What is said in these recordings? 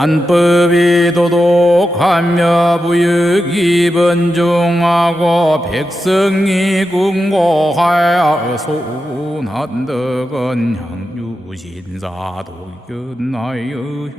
안법이 도독하며 부역이 번중하고 백성이 궁고하여 소운한 덕은 향유신사 도견하여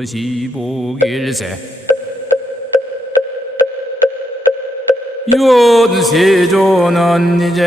형여시복일세 연세조는 이제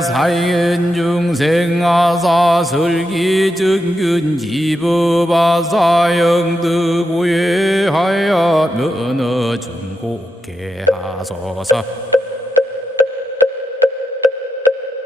사인 중생아사 설기 정균 지법아사 영득구에 하여 면허 중곡게 하소서.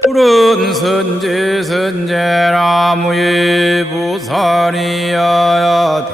푸른 선제 선제나무의 부산이야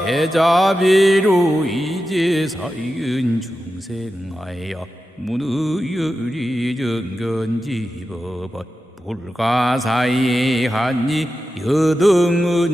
대자비로 이 제 사인 중생하여 문의열이 정견지법은 불가사의 한이 여등은